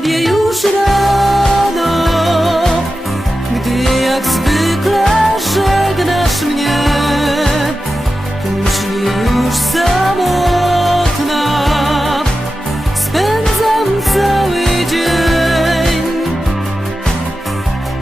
ciebie już rano Gdy jak zwykle żegnasz mnie Później już samotna. Spędzam cały dzień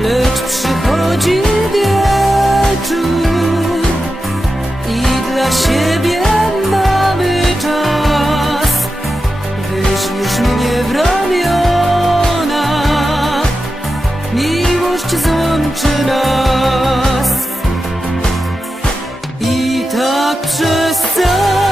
Lecz przychodzi wieczór I dla siebie miłość złączy nas. I tak przez cały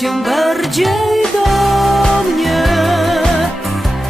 się bardziej do mnie.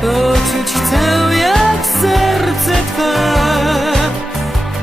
Poczuć chcę jak serce twe.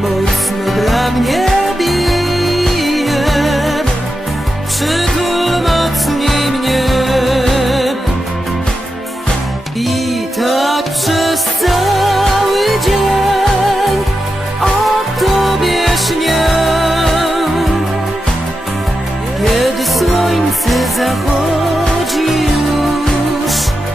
Mocno dla mnie bije. Przy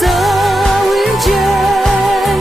cały dzień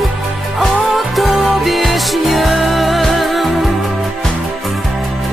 o Tobie śnię.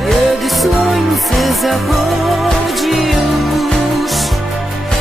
Kiedy słońce zachodzi już,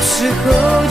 przychodzi.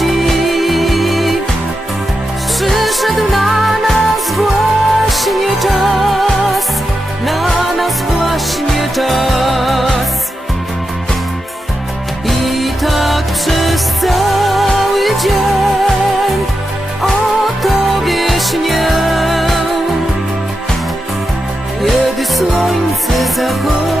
physical